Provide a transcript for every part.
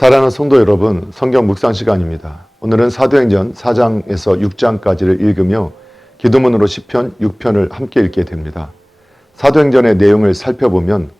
사랑하는 성도 여러분, 성경 묵상 시간입니다. 오늘은 사도행전 4장에서 6장까지를 읽으며 기도문으로 시편 6편을 함께 읽게 됩니다. 사도행전의 내용을 살펴보면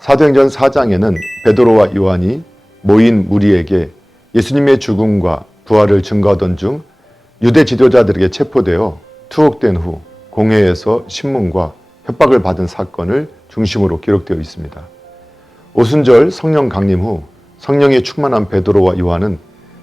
사도행전 4장에는 베드로와 요한이 모인 무리에게 예수님의 죽음과 부활을 증거하던 중 유대 지도자들에게 체포되어 투옥된 후 공회에서 신문과 협박을 받은 사건을 중심으로 기록되어 있습니다. 오순절 성령 강림 후 성령이 충만한 베드로와 요한은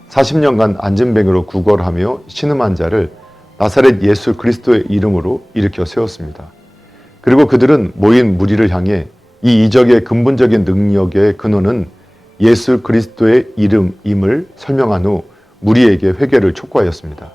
40년간 안진뱅으로 구걸하며 신음한 자를 나사렛 예수 그리스도의 이름으로 일으켜 세웠습니다. 그리고 그들은 모인 무리를 향해 이 이적의 근본적인 능력의 근원은 예수 그리스도의 이름임을 설명한 후 무리에게 회개를 촉구하였습니다.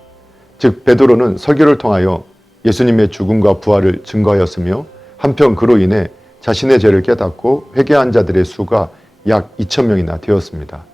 즉 베드로는 설교를 통하여 예수님의 죽음과 부활을 증거하였으며 한편 그로 인해 자신의 죄를 깨닫고 회개한 자들의 수가 약 2천 명이나 되었습니다.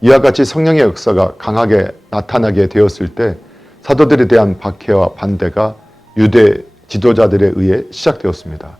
이와 같이 성령의 역사가 강하게 나타나게 되었을 때 사도들에 대한 박해와 반대가 유대 지도자들에 의해 시작되었습니다.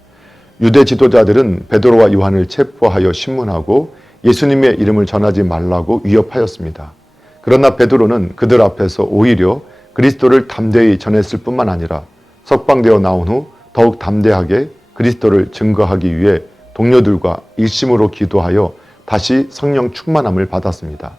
유대 지도자들은 베드로와 요한을 체포하여 신문하고 예수님의 이름을 전하지 말라고 위협하였습니다. 그러나 베드로는 그들 앞에서 오히려 그리스도를 담대히 전했을 뿐만 아니라 석방되어 나온 후 더욱 담대하게 그리스도를 증거하기 위해 동료들과 일심으로 기도하여 다시 성령 충만함을 받았습니다.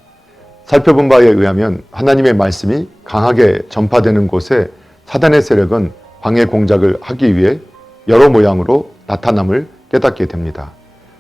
살펴본 바에 의하면 하나님의 말씀이 강하게 전파되는 곳에 사단의 세력은 방해 공작을 하기 위해 여러 모양으로 나타남을 깨닫게 됩니다.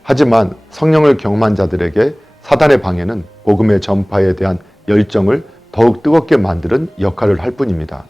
하지만 성령을 경험한 자들에게 사단의 방해는 복음의 전파에 대한 열정을 더욱 뜨겁게 만드는 역할을 할 뿐입니다.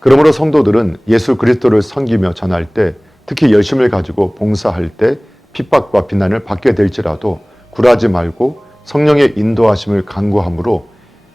그러므로 성도들은 예수 그리스도를 섬기며 전할 때 특히 열심을 가지고 봉사할 때 핍박과 비난을 받게 될지라도 굴하지 말고 성령의 인도하심을 간구함으로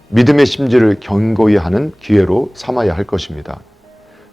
믿음의 심지를 견고히 하는 기회로 삼아야 할 것입니다.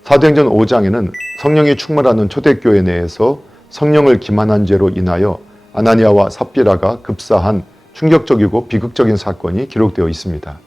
사도행전 5장에는 성령이 충만하는 초대교회 내에서 성령을 기만한 죄로 인하여 아나니아와 삽비라가 급사한 충격적이고 비극적인 사건이 기록되어 있습니다.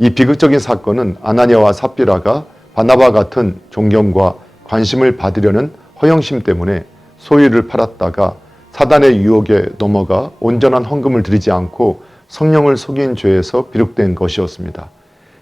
이 비극적인 사건은 아나니아와 삽비라가 바나바 같은 존경과 관심을 받으려는 허영심 때문에 소유를 팔았다가 사단의 유혹에 넘어가 온전한 헌금을 드리지 않고 성령을 속인 죄에서 비롯된 것이었습니다.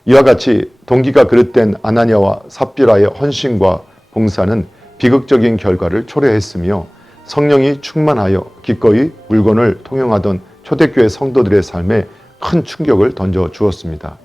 이와 같이 동기가 그릇된 아나니아와 삽비라의 헌신과 봉사는 비극적인 결과를 초래했으며 성령이 충만하여 기꺼이 물건을 통용하던 초대교회 성도들의 삶에 큰 충격을 던져 주었습니다.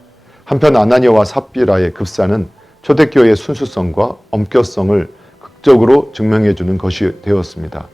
한편 아나니아와 삽비라의 급사는 초대교회의 순수성과 엄격성을 극적으로 증명해 주는 것이 되었습니다.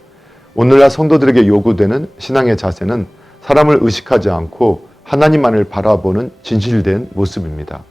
오늘날 성도들에게 요구되는 신앙의 자세는 사람을 의식하지 않고 하나님만을 바라보는 진실된 모습입니다.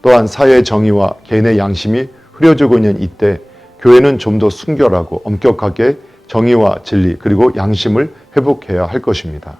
또한 사회의 정의와 개인의 양심이 흐려지고 있는 이때 교회는 좀 더 순결하고 엄격하게 정의와 진리 그리고 양심을 회복해야 할 것입니다.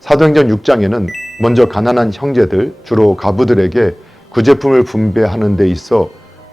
사도행전 6장에는 먼저 가난한 형제들 주로 가부들에게 구제품을 분배하는 데 있어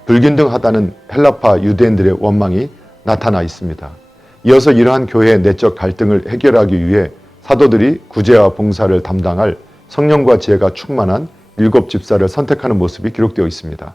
불균등하다는 헬라파 유대인들의 원망이 나타나 있습니다. 이어서 이러한 교회의 내적 갈등을 해결하기 위해 사도들이 구제와 봉사를 담당할 성령과 지혜가 충만한 일곱 집사를 선택하는 모습이 기록되어 있습니다.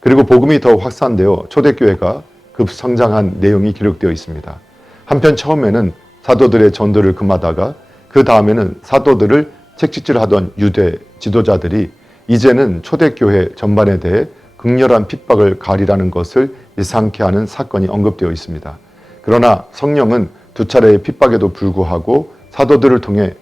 그리고 복음이 더 확산되어 초대교회가 급성장한 내용이 기록되어 있습니다. 한편 처음에는 사도들의 전도를 금하다가 그 다음에는 사도들을 책찍질하던 유대 지도자들이 이제는 초대교회 전반에 대해 극렬한 핍박을 가리라는 것을 예상케 하는 사건이 언급되어 있습니다. 그러나 성령은 두 차례의 핍박에도 불구하고 사도들을 통해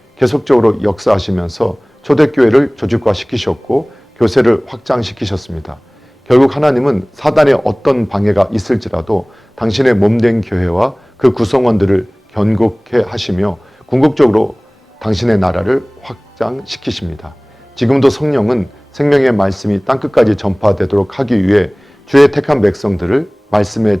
계속적으로 역사하시면서 초대교회를 조직화시키셨고 교세를 확장시키셨습니다. 결국 하나님은 사단의 어떤 방해가 있을지라도 당신의 몸된 교회와 그 구성원들을 견고케 하시며 궁극적으로 당신의 나라를 확장시키십니다. 지금도 성령은 생명의 말씀이 땅끝까지 전파되도록 하기 위해 주의 택한 백성들을 말씀의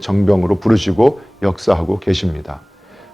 정병으로 부르시고 역사하고 계십니다.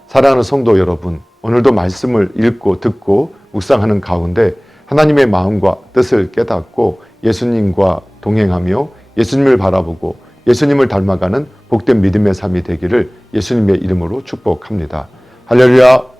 사랑하는 성도 여러분, 오늘도 말씀을 읽고 듣고 묵상하는 가운데 하나님의 마음과 뜻을 깨닫고 예수님과 동행하며 예수님을 바라보고 예수님을 닮아가는 복된 믿음의 삶이 되기를 예수님의 이름으로 축복합니다. 할렐루야!